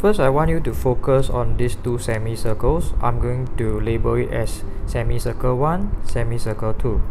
First, I want you to focus on these two semicircles. I'm going to label it as semicircle 1, semicircle 2.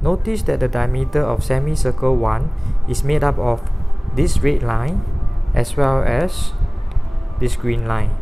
Notice that the diameter of semicircle 1 is made up of this red line as well as this green line.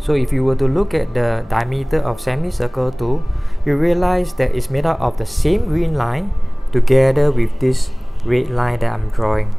So if you were to look at the diameter of semicircle 2, you realize that it's made up of the same green line together with this red line that I'm drawing.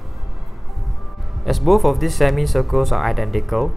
As both of these semicircles are identical,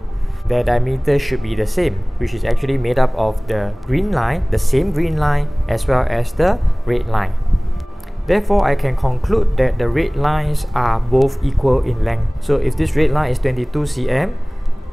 their diameter should be the same, which is actually made up of the green line, the same green line, as well as the red line. Therefore, I can conclude that the red lines are both equal in length. So if this red line is 22 cm,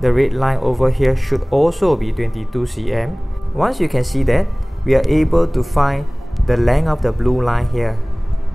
the red line over here should also be 22 cm. Once you can see that, we are able to find the length of the blue line here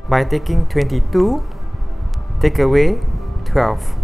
by taking 22 take away 12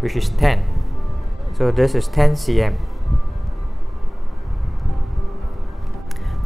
which is 10 so this is 10 cm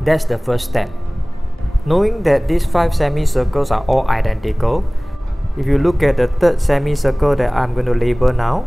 that's the first step. Knowing that these five semicircles are all identical if you look at the third semicircle that I'm going to label now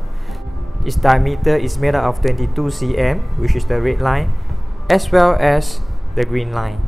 its diameter is made up of 22 cm which is the red line as well as the green line.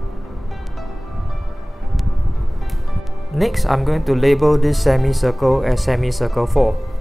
Next I'm going to label this semicircle as semicircle 4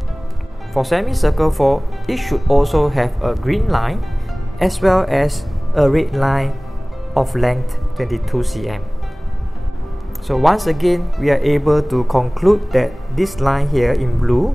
for semicircle 4, it should also have a green line as well as a red line of length 22 cm. So once again, we are able to conclude that this line here in blue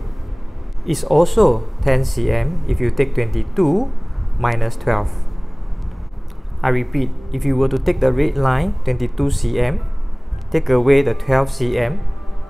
is also 10 cm if you take 22 minus 12. I repeat, if you were to take the red line 22 cm, take away the 12 cm,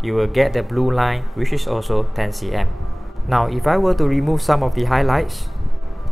you will get the blue line which is also 10 cm. Now if I were to remove some of the highlights,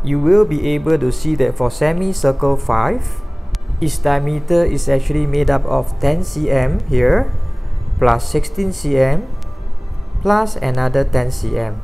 you will be able to see that for semicircle 5, its diameter is actually made up of 10 cm here, plus 16 cm, plus another 10 cm.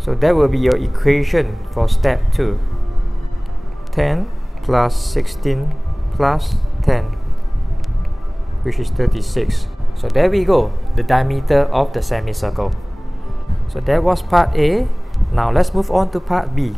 So that will be your equation for step 2. 10 plus 16 plus 10, which is 36. So there we go, the diameter of the semicircle. So that was part A. Now let's move on to part B.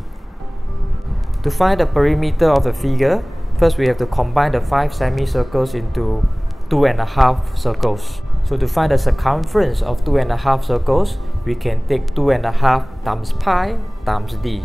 To find the perimeter of the figure, first we have to combine the five semicircles into two and a half circles. So to find the circumference of two and a half circles, we can take two and a half times pi times d,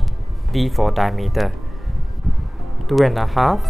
d for diameter. Two and a half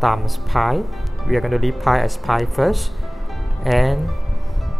times pi, we are going to leave pi as pi first, and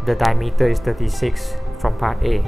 the diameter is 36 from part A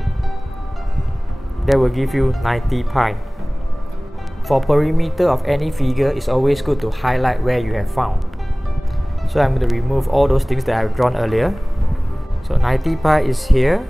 that will give you 90 pi. For perimeter of any figure, it's always good to highlight where you have found. So I'm going to remove all those things that I've drawn earlier. So 90 pi is here.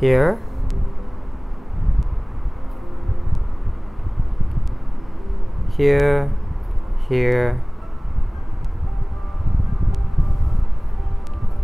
Here. Here. Here.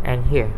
And here.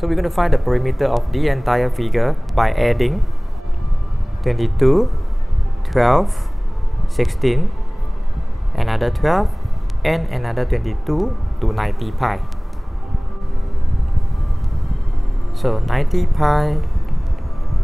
So we're going to find the perimeter of the entire figure by adding 22, 12, 16, another 12, and another 22 to 90 pi. So 90 pi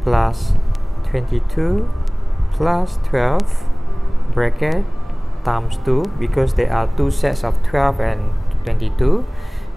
plus 22 plus 12 bracket times 2 because there are two sets of 12 and 22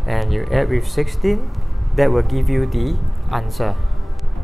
and you add with 16 that will give you the answer.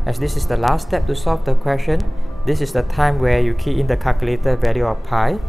As this is the last step to solve the question, this is the time where you key in the calculator value of pi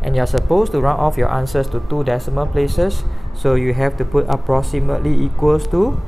and you're supposed to round off your answers to two decimal places so you have to put approximately equals to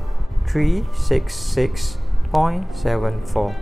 366.74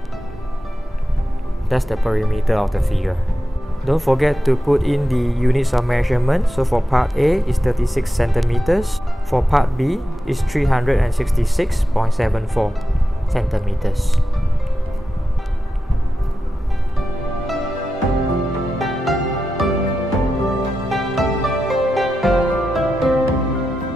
that's the perimeter of the figure don't forget to put in the units of measurement. So for part A is 36 centimeters. For part B is 366.74 centimeters